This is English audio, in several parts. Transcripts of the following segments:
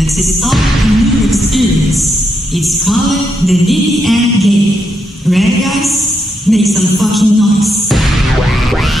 Let's start a new experience. It's called the BPM game. Ready, guys? Make some fucking noise. Let's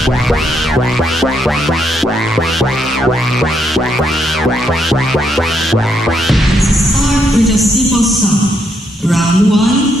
start with a simple song. Round one,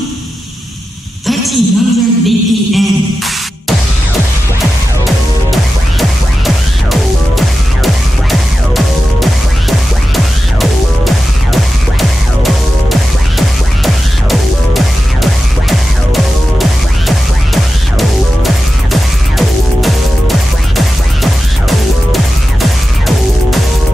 1300 BPM.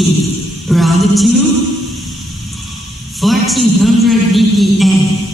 Round two, 1400 BPM.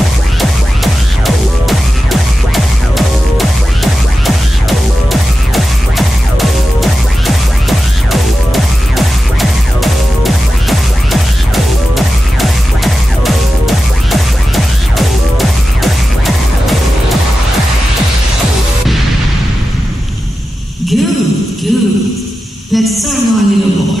Let's turn on a little more.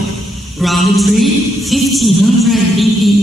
Round three, 1500 BPM.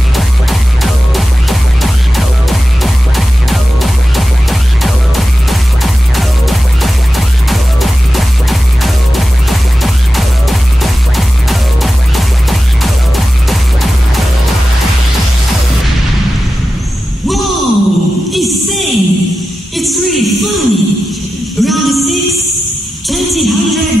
10, round 6, 2000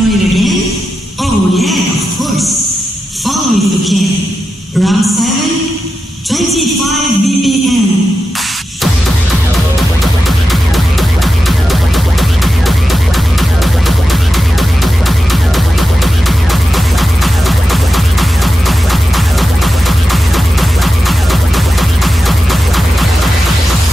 on it again? Oh yeah, of course. Follow if you can. Round 7,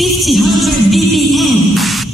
50, 100 BPM.